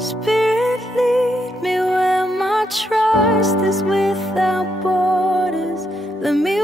Spirit, lead me where my trust is without borders. Let me